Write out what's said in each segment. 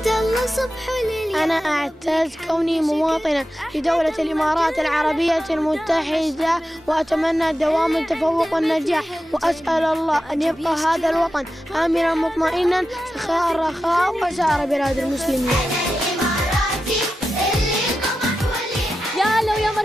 حمد الله صبح لليوم أنا أعتز كوني مواطنا في دولة الإمارات العربية المتحدة وأتمنى دوام التفوق والنجاح. وأسأل الله أن يبقى هذا الوطن آمنا مطمئنا سخاء رخاء وسائر بلاد المسلمين.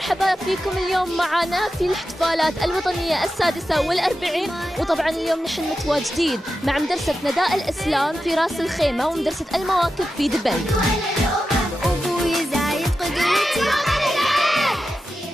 مرحبا فيكم اليوم معنا في الاحتفالات الوطنية السادسة والأربعين. وطبعا اليوم نحن متواجدين مع مدرسة نداء الإسلام في راس الخيمة ومدرسة المواكب في دبي.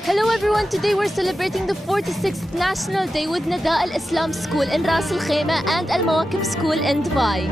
Hello everyone, today we're celebrating the 46th National Day with نداء الإسلام School in راس الخيمة and المواكب School in Dubai.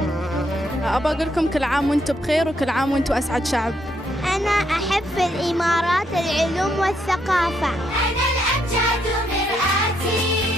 أبى أقول لكم كل عام وأنتم بخير وكل عام وأنتم أسعد شعب. أنا أحب الإمارات العلوم والثقافة. أنا الأمجاد مرآتي.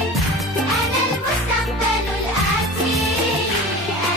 أنا المستقبل الآتي.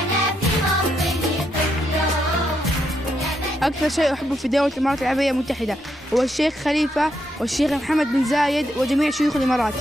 أنا في موطني طفل أكثر شيء أحبه في دولة الإمارات العربية المتحدة هو الشيخ خليفة والشيخ محمد بن زايد وجميع شيوخ الإمارات.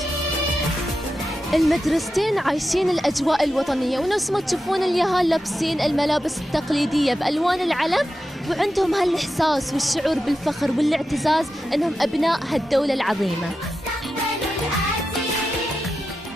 المدرستين عايشين الأجواء الوطنية ونفس ما تشوفون اليهال لابسين الملابس التقليدية بألوان العلم وعندهم هالإحساس والشعور بالفخر والاعتزاز أنهم أبناء هالدولة العظيمة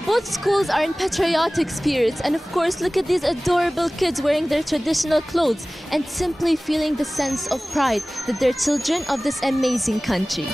Both schools are in patriotic spirits, and of course, look at these adorable kids wearing their traditional clothes and simply feeling the sense of pride that they're children of this amazing country.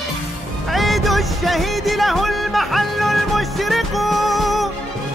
عيد الشهيد له المحل المشرق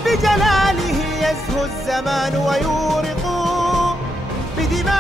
بجلاله يزهو الزمان ويورق بدمائه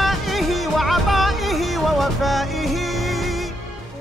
وعطائه ووفائه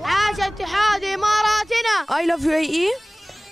عاش اتحاد إماراتنا I love UAE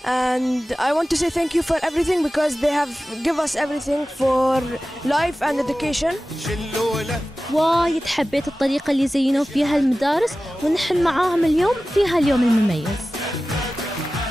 and I want to say thank you for everything because they have give us everything for life and education. شلوله وايد حبيت الطريقة اللي زينوا فيها المدارس ونحن معاهم اليوم في هاليوم المميز.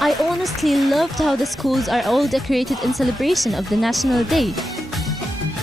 I honestly loved how the schools are all decorated in celebration of the National Day.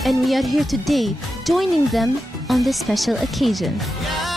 And we are here today joining them on this special occasion. يا